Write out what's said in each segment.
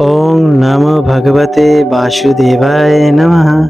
ওং নমো ভগবতে বাসুদেবায় নমঃ।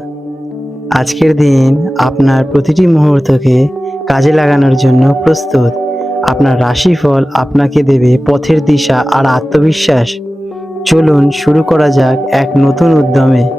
আজকের দিন আপনার প্রতিটি মুহূর্তকে কাজে লাগানোর জন্য প্রস্তুত। আপনার রাশিফল আপনাকে দেবে পথের দিশা আর আত্মবিশ্বাস। চলুন শুরু করা যাক এক নতুন উদ্যমে।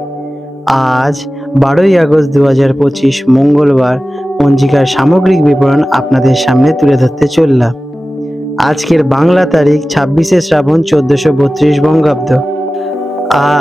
আজ বারোই আগস্ট দু হাজার পঁচিশ মঙ্গলবার পঞ্জিকার সামগ্রিক বিবরণ আপনাদের সামনে তুলে ধরতে চললাম। আজকের বাংলা তারিখ ছাব্বিশে শ্রাবণ চোদ্দশো বত্রিশ বঙ্গাব্দ।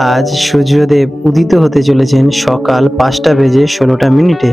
আজ সূর্যদেব উদিত হতে চলেছেন সকাল পাঁচটা বেজে ষোলোটা মিনিটে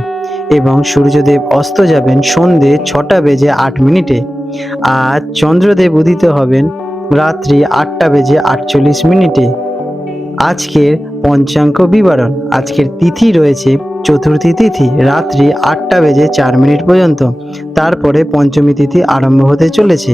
এবং সূর্যদেব অস্ত যাবেন সন্ধে ছটা বেজে আট মিনিটে। আজ চন্দ্রদেব উদিত হবেন রাত্রি আটটা বেজে আটচল্লিশ মিনিটে। আজকের পঞ্চাঙ্গ বিবরণ, আজকের তিথি রয়েছে চতুর্থী তিথি, রাত্রি আটটা বেজে চার মিনিট পর্যন্ত। তারপরে পঞ্চমী তিথি আরম্ভ হতে চলেছে।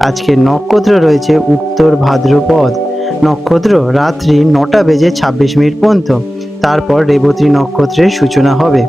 আজকের নক্ষত্র রয়েছে উত্তর ভাদ্রপদ। নক্ষত্র রাত্রি নটা বেজে ছাব্বিশ মিনিট পর্যন্ত। তারপর রেবতী নক্ষত্রের সূচনা হবে।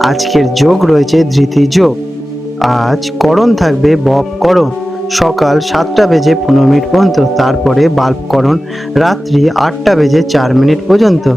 আজকের যোগ রয়েছে ধৃতি যোগ। আজ করণ থাকবে বব করণ। সকাল সাতটা বেজে পনেরো মিনিট পর্যন্ত। তারপরে বাল্বকরণ রাত্রি আটটা বেজে চার মিনিট পর্যন্ত।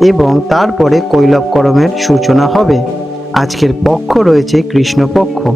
এবং তারপরে কৈলবকরমের সূচনা হবে। আজকের পক্ষ রয়েছে কৃষ্ণপক্ষ।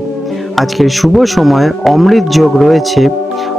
আজকের শুভ সময় অমৃত যোগ রয়েছে।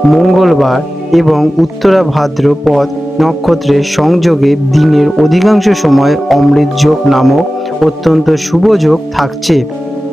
মঙ্গলবার এবং উত্তরা ভাদ্রপদ নক্ষত্রের সংযোগে দিনের অধিকাংশ সময় অমৃত যোগ নামক অত্যন্ত শুভ যোগ থাকছে।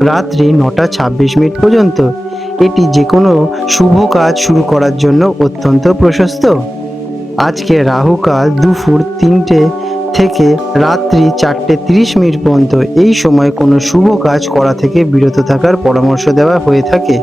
রাত্রি নটা ছাব্বিশ মিনিট পর্যন্ত। এটি যে কোনো শুভ কাজ শুরু করার জন্য অত্যন্ত প্রশস্ত। আজকে রাহুকাল দুপুর তিনটে থেকে রাত্রি চারটে তিরিশ মিনিট পর্যন্ত এই সময় কোনো শুভ কাজ করা থেকে বিরত থাকার পরামর্শ দেওয়া হয়ে থাকে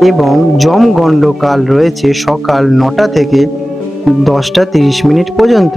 এবং জমগণ্ড কাল রয়েছে সকাল নটা থেকে দশটা তিরিশ মিনিট পর্যন্ত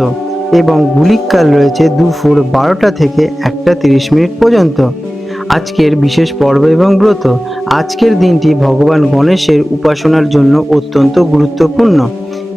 এবং গুলিককাল রয়েছে দুপুর বারোটা থেকে একটা তিরিশ মিনিট পর্যন্ত। আজকের বিশেষ পর্ব এবং ব্রত। আজকের দিনটি ভগবান গণেশের উপাসনার জন্য অত্যন্ত গুরুত্বপূর্ণ।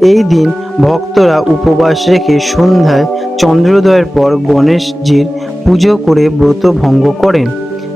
এই দিন ভক্তরা উপবাস রেখে সন্ধ্যায় চন্দ্রোদয়ের পর গণেশজির পুজো করে ব্রত ভঙ্গ করেন।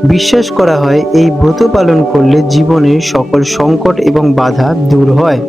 বিশ্বাস করা হয় এই ব্রত পালন করলে জীবনের সকল সংকট এবং বাধা দূর হয়।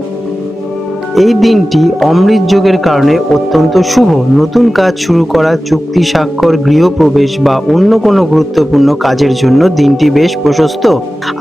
এই দিনটি অমৃত যোগের কারণে অত্যন্ত শুভ। নতুন কাজ শুরু করা, চুক্তি, স্বাক্ষর, গৃহপ্রবেশ বা অন্য কোনো গুরুত্বপূর্ণ কাজের জন্য দিনটি বেশ প্রশস্ত।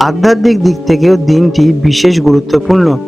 আধ্যাত্মিক দিক থেকেও দিনটি বিশেষ গুরুত্বপূর্ণ।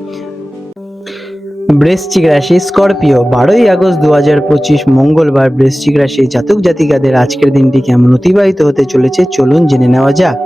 বৃশ্চিক রাশি স্করপিও। বারোই আগস্ট দু হাজার পঁচিশ মঙ্গলবার বৃশ্চিক রাশি জাতক জাতিকাদের আজকের দিনটি কেমন অতিবাহিত হতে চলেছে চলুন জেনে নেওয়া যাক।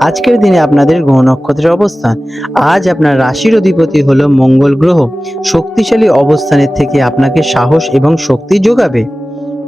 আজকের দিনে আপনাদের গ্রহ নক্ষত্রের অবস্থান। আজ আপনার রাশির অধিপতি হল মঙ্গল গ্রহ। শক্তিশালী অবস্থানের থেকে আপনাকে সাহস এবং শক্তি যোগাবে।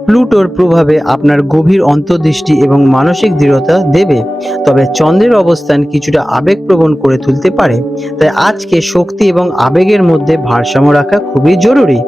প্লুটোর প্রভাবে আপনার গভীর অন্তর্দৃষ্টি এবং মানসিক দৃঢ়তা দেবে। তবে চন্দ্রের অবস্থান কিছুটা আবেগপ্রবণ করে তুলতে পারে। তাই আজকে শক্তি এবং আবেগের মধ্যে ভারসাম্য রাখা খুবই জরুরি।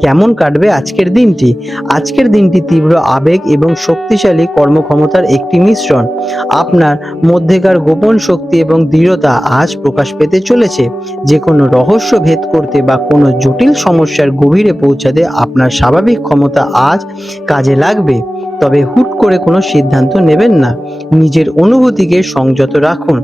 কেমন কাটবে আজকের দিনটি? আজকের দিনটি তীব্র আবেগ এবং শক্তিশালী কর্মক্ষমতার একটি মিশ্রণ। আপনার মধ্যেকার গোপন শক্তি এবং দৃঢ়তা আজ প্রকাশ পেতে চলেছে। যে কোনো রহস্য ভেদ করতে বা কোনো জটিল সমস্যার গভীরে পৌঁছাতে আপনার স্বাভাবিক ক্ষমতা আজ কাজে লাগবে, তবে হুট করে কোনো সিদ্ধান্ত নেবেন না। নিজের অনুভূতিকে সংযত রাখুন।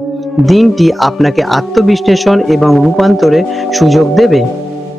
দিনটি আপনাকে আত্মবিশ্লেষণ এবং রূপান্তরের সুযোগ দেবে।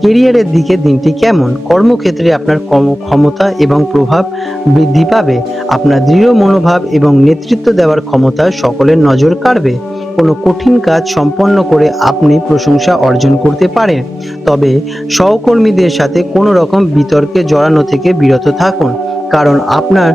কেরিয়ারের দিকে দিনটি কেমন? কর্মক্ষেত্রে আপনার ক্ষমতা এবং প্রভাব বৃদ্ধি পাবে। আপনার দৃঢ় মনোভাব এবং নেতৃত্ব দেওয়ার ক্ষমতা সকলের নজর কাড়বে। কোনো কঠিন কাজ সম্পন্ন করে আপনি প্রশংসা অর্জন করতে পারেন। তবে সহকর্মীদের সাথে কোনো রকম বিতর্কে জড়ানো থেকে বিরত থাকুন, কারণ আপনার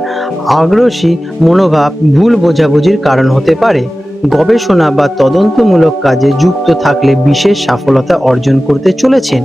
আগ্রসী মনোভাব ভুল বোঝাবুঝির কারণ হতে পারে। গবেষণা বা তদন্তমূলক কাজে যুক্ত থাকলে বিশেষ সফলতা অর্জন করতে চলেছেন।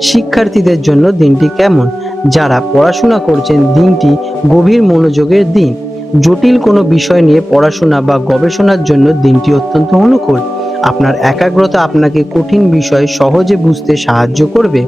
শিক্ষার্থীদের জন্য দিনটি কেমন? যারা পড়াশোনা করছেন, দিনটি গভীর মনোযোগের দিন। জটিল কোনো বিষয় নিয়ে পড়াশোনা বা গবেষণার জন্য দিনটি অত্যন্ত অনুকূল। আপনার একাগ্রতা আপনাকে কঠিন বিষয় সহজে বুঝতে সাহায্য করবে,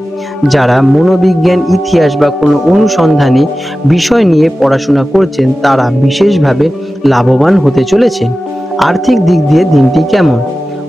যারা মনোবিজ্ঞান, ইতিহাস বা কোনো অনুসন্ধানী বিষয় নিয়ে পড়াশোনা করছেন, তারা বিশেষভাবে লাভবান হতে চলেছেন। আর্থিক দিক দিয়ে দিনটি কেমন?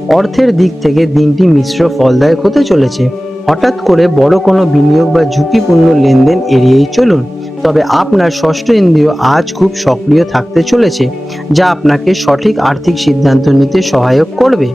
অর্থের দিক থেকে দিনটি মিশ্র ফলদায়ক হতে চলেছে। হঠাৎ করে বড় কোনো বিনিয়োগ বা ঝুঁকিপূর্ণ লেনদেন এড়িয়েই চলুন। তবে আপনার ষষ্ঠ ইন্দ্রিয় আজ খুব সক্রিয় থাকতে চলেছে, যা আপনাকে সঠিক আর্থিক সিদ্ধান্ত নিতে সহায়ক করবে।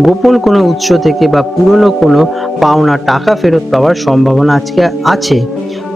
গোপন কোনো উৎস থেকে বা পুরনো কোনো পাওনা টাকা ফেরত পাওয়ার সম্ভাবনা আজকে আছে।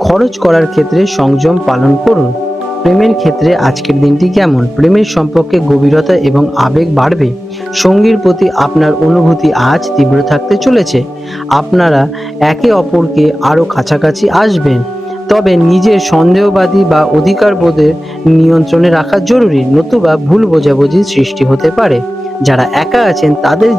খরচ করার ক্ষেত্রে সংযম পালন করুন। প্রেমের ক্ষেত্রে আজকের দিনটি কেমন? প্রেমের সম্পর্কে গভীরতা এবং আবেগ বাড়বে। সঙ্গীর প্রতি আপনার অনুভূতি আজ তীব্র থাকতে চলেছে। আপনারা একে অপরকে আরও কাছাকাছি আসবেন। তবে নিজের সন্দেহবাদী বা অধিকারবোধের নিয়ন্ত্রণে রাখা জরুরি, নতুবা ভুল বোঝাবুঝির সৃষ্টি হতে পারে। যারা একা আছেন, তাদের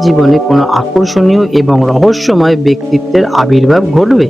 জীবনে কোনো আকর্ষণীয় এবং রহস্যময় ব্যক্তিত্বের আবির্ভাব ঘটবে।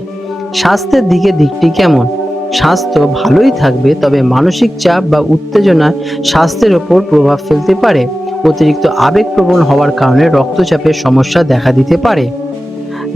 স্বাস্থ্যের দিকে দিকটি কেমন? স্বাস্থ্য ভালোই থাকবে, তবে মানসিক চাপ বা উত্তেজনা স্বাস্থ্যের ওপর প্রভাব ফেলতে পারে। অতিরিক্ত আবেগপ্রবণ হওয়ার কারণে রক্তচাপের সমস্যা দেখা দিতে পারে।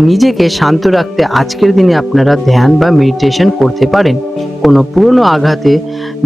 নিজেকে শান্ত রাখতে আজকের দিনে আপনারা ধ্যান বা মেডিটেশন করতে পারেন। কোনো পুরনো আঘাতে,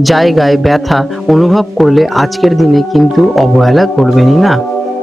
জায়গায় ব্যথা অনুভব করলে আজকের দিনে কিন্তু অবহেলা করবেনই না।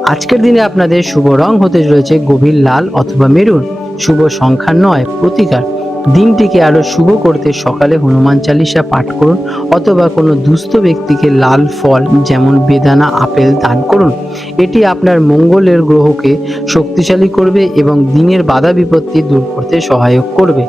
আজকের দিনে আপনাদের শুভ রং হতে রয়েছে গভীর লাল অথবা মেরুন। শুভ সংখ্যা নয়, প্রতিকার। দিনটিকে আরও শুভ করতে সকালে হনুমান চালিসা পাঠ করুন, অথবা কোনো দুস্থ ব্যক্তিকে লাল ফল যেমন বেদানা, আপেল দান করুন। এটি আপনার মঙ্গলের গ্রহকে শক্তিশালী করবে এবং দিনের বাধা বিপত্তি দূর করতে সহায়ক করবে।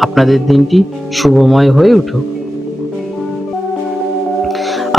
আপনাদের দিনটি শুভময় হয়ে উঠুক।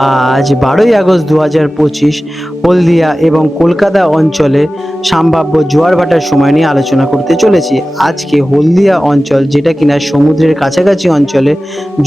আজ বারোই আগস্ট দু হাজার পঁচিশ হলদিয়া এবং কলকাতা অঞ্চলে সম্ভাব্য জোয়ার ভাটার সময় নিয়ে আলোচনা করতে চলেছি। আজকে হলদিয়া অঞ্চল যেটা কিনা সমুদ্রের কাছাকাছি অঞ্চলে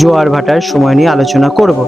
জোয়ার ভাটার সময় নিয়ে আলোচনা করব।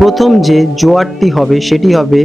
প্রথম যে জোয়ারটি হবে সেটি হবে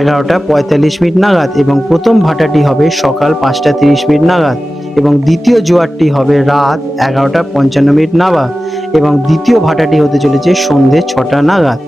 এগারোটা পঁয়তাল্লিশ মিনিট নাগাদ এবং প্রথম ভাটাটি হবে সকাল পাঁচটা তিরিশ মিনিট নাগাদ এবং দ্বিতীয় জোয়ারটি হবে রাত এগারোটা পঞ্চান্ন মিনিট নাগাদ এবং দ্বিতীয় ভাটাটি হতে চলেছে সন্ধে ছটা নাগাদ।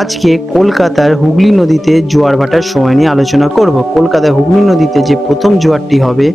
আজকে কলকাতার হুগলি নদীতে জোয়ার ভাটার সময় নিয়ে আলোচনা করব। কলকাতার হুগলি নদীতে যে প্রথম জোয়ারটি হবে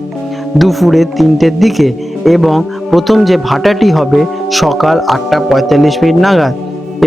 দুপুরে তিনটের দিকে এবং প্রথম যে ভাটাটি হবে সকাল আটটা পঁয়তাল্লিশ মিনিট নাগাদ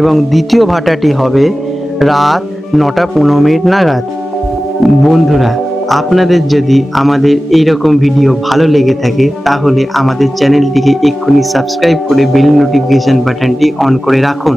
এবং দ্বিতীয় ভাটাটি হবে রাত নটা পনেরো মিনিট নাগাদ। বন্ধুরা, আপনাদের যদি আমাদের এই রকম ভিডিও ভালো লেগে থাকে, তাহলে আমাদের চ্যানেলটিকে এক্ষুনি সাবস্ক্রাইব করে বেল নোটিফিকেশন বাটনটি অন করে রাখুন।